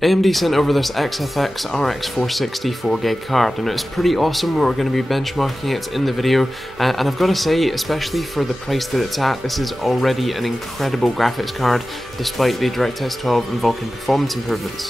AMD sent over this XFX RX 460 4GB card and it's pretty awesome, we're going to be benchmarking it in the video uh, and I've got to say, especially for the price that it's at, this is already an incredible graphics card despite the DirectX 12 and Vulkan performance improvements.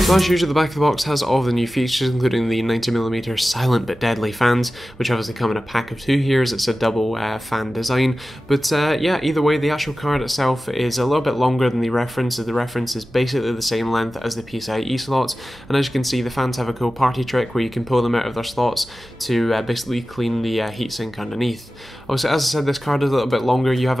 As usual, the back of the box has all the new features, including the 90mm silent but deadly fans, which obviously come in a pack of two here as it's a double uh, fan design. But uh, yeah, either way, the actual card itself is a little bit longer than the reference, the reference is basically the same length as the PCIe slots, and as you can see, the fans have a cool party trick where you can pull them out of their slots to uh, basically clean the uh, heatsink underneath. Also, as I said, this card is a little bit longer, you have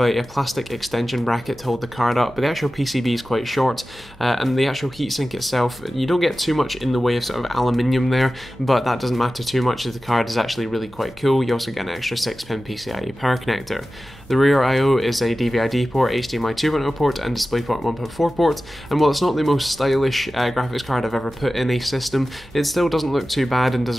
a, a, plastic extension bracket to hold the card up, but the actual PCB is quite short, uh, and the actual heatsink itself you don't get too much in the way of sort of aluminium there, but that doesn't matter too much as the card is actually really quite cool. You also get an extra 6-pin PCIe power connector. The rear I.O. is a DVI-D port, HDMI 2.0 port, and DisplayPort 1.4 port, and while it's not the most stylish uh, graphics card I've ever put in a system, it still doesn't look too bad and does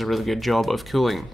a really good job of cooling.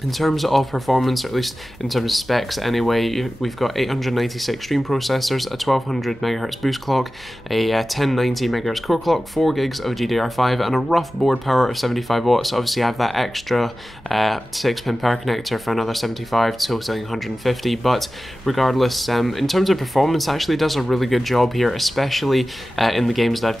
In terms of performance, or at least in terms of specs anyway, we've got 896 stream processors, a 1200 MHz boost clock, a 1090 uh, MHz core clock, 4 gigs of GDDR5, and a rough board power of 75 watts. Obviously, I have that extra uh, 6 pin power connector for another 75, totaling 150. But regardless, um, in terms of performance, actually does a really good job here, especially uh, in the games that I've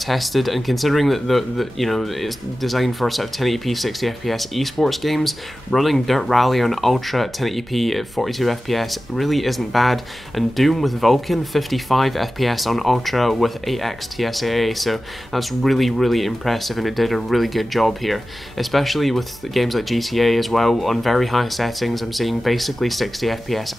tested. And considering that the, the you know it's designed for sort of 1080p 60 FPS esports games, running Dirt Rally on Ultra 1080p at 42 FPS really isn't bad, and Doom with Vulkan 55 FPS on Ultra with 8x TSAA, so that's really, really impressive, and it did a really good job here, especially with games like GTA as well. On very high settings, I'm seeing basically 60 FPS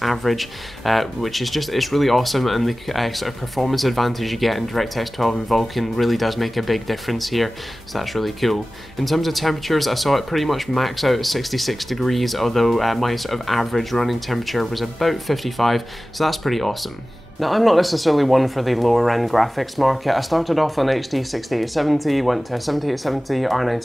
average, uh, which is just, it's really awesome, and the uh, sort of performance advantage you get in DirectX 12 and Vulkan really does make a big difference here, so that's really cool. In terms of temperatures, I saw it pretty much max out at 66 degrees although uh, my sort of average running temperature was about 55, so that's pretty awesome. Now I'm not necessarily one for the lower end graphics market. I started off on HD 6870, went to a 7870, R9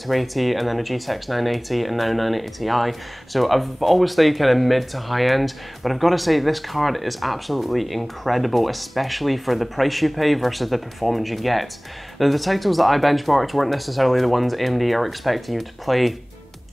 280, and then a GTX 980 and now 980 Ti. So I've always stayed kind of mid to high end, but I've got to say this card is absolutely incredible, especially for the price you pay versus the performance you get. Now the titles that I benchmarked weren't necessarily the ones AMD are expecting you to play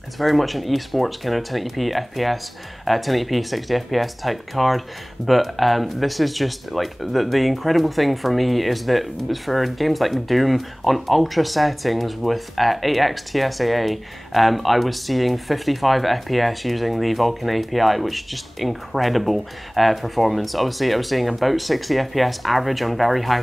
it's very much an esports kind of 1080p FPS, uh, 1080p 60 FPS type card, but um, this is just like the, the incredible thing for me is that for games like Doom on ultra settings with uh, 8x TSAA, um, I was seeing 55 FPS using the Vulkan API, which is just incredible uh, performance. Obviously, I was seeing about 60 FPS average on very high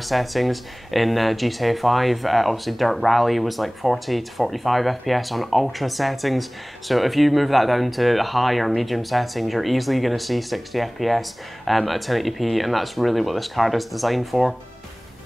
settings in uh, GTA 5. Uh, obviously, Dirt Rally was like 40 to 45 FPS on ultra settings. So if you move that down to high or medium settings, you're easily going to see 60 FPS um, at 1080p, and that's really what this card is designed for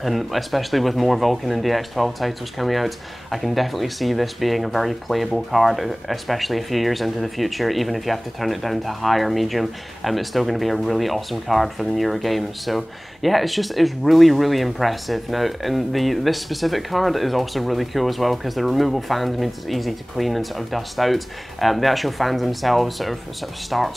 and especially with more Vulkan and DX12 titles coming out, I can definitely see this being a very playable card, especially a few years into the future, even if you have to turn it down to high or medium, um, it's still going to be a really awesome card for the newer games. So yeah, it's just, it's really, really impressive. Now, and the this specific card is also really cool as well, because the removable fans means it's easy to clean and sort of dust out. Um, the actual fans themselves sort of, sort of start,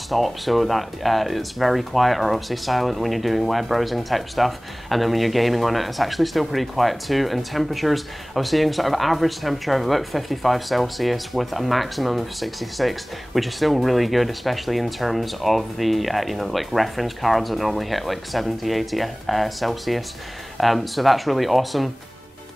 stop, so that uh, it's very quiet or obviously silent when you're doing web browsing type stuff, and then when you're gaming on it, it's actually still pretty quiet too. And temperatures, I was seeing sort of average temperature of about 55 Celsius with a maximum of 66, which is still really good, especially in terms of the, uh, you know, like reference cards that normally hit like 70, 80 uh, Celsius. Um, so that's really awesome.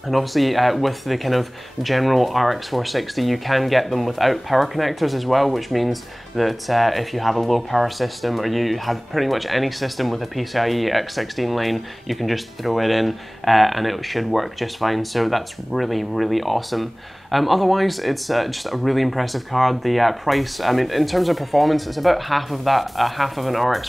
And obviously uh, with the kind of general RX 460 you can get them without power connectors as well which means that uh, if you have a low power system or you have pretty much any system with a PCIe X16 lane you can just throw it in uh, and it should work just fine so that's really really awesome. Um, otherwise, it's uh, just a really impressive card. The uh, price, I mean, in terms of performance, it's about half of that, uh, half of an RX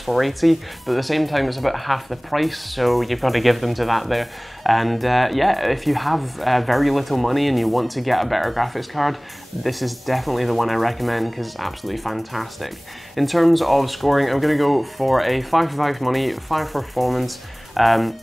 480, but at the same time, it's about half the price, so you've got to give them to that there. And uh, yeah, if you have uh, very little money and you want to get a better graphics card, this is definitely the one I recommend because it's absolutely fantastic. In terms of scoring, I'm going to go for a 5 for 5 money, 5 for performance, um,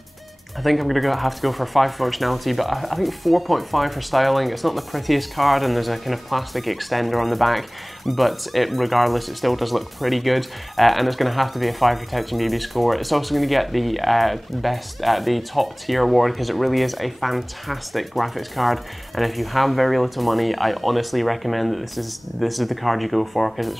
I think I'm going to have to go for 5 functionality, but I, I think 4.5 for styling. It's not the prettiest card and there's a kind of plastic extender on the back, but it, regardless, it still does look pretty good. Uh, and it's going to have to be a 5 protection BB score. It's also going to get the uh, best, uh, the top tier award because it really is a fantastic graphics card. And if you have very little money, I honestly recommend that this is, this is the card you go for because it's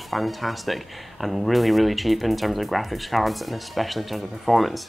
fantastic and really, really cheap in terms of graphics cards and especially in terms of performance.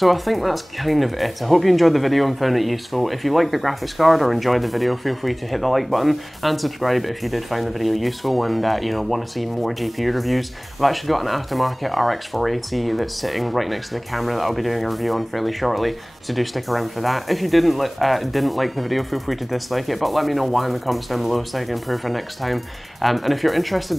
So I think that's kind of it. I hope you enjoyed the video and found it useful. If you like the graphics card or enjoyed the video, feel free to hit the like button and subscribe if you did find the video useful and uh, you know want to see more GPU reviews. I've actually got an aftermarket RX 480 that's sitting right next to the camera that I'll be doing a review on fairly shortly, so do stick around for that. If you didn't, li uh, didn't like the video, feel free to dislike it, but let me know why in the comments down below so I can improve for next time. Um, and if you're interested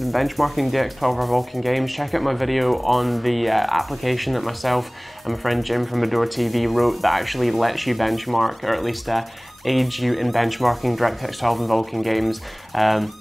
in benchmarking DX12 or Vulkan games, check out my video on the uh, application that myself and my friend Jim from AdoredTV wrote that actually lets you benchmark, or at least uh, aids you in benchmarking DirectX 12 and Vulkan games. Um,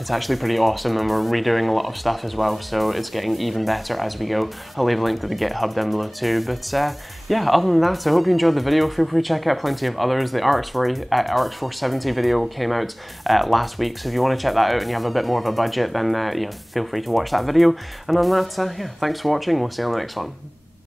it's actually pretty awesome and we're redoing a lot of stuff as well, so it's getting even better as we go. I'll leave a link to the GitHub down below too, but uh, yeah, other than that, I hope you enjoyed the video. Feel free to check out plenty of others. The RX, 4, uh, RX 470 video came out uh, last week, so if you want to check that out and you have a bit more of a budget, then uh, you feel free to watch that video. And on that, uh, yeah, thanks for watching. We'll see you on the next one.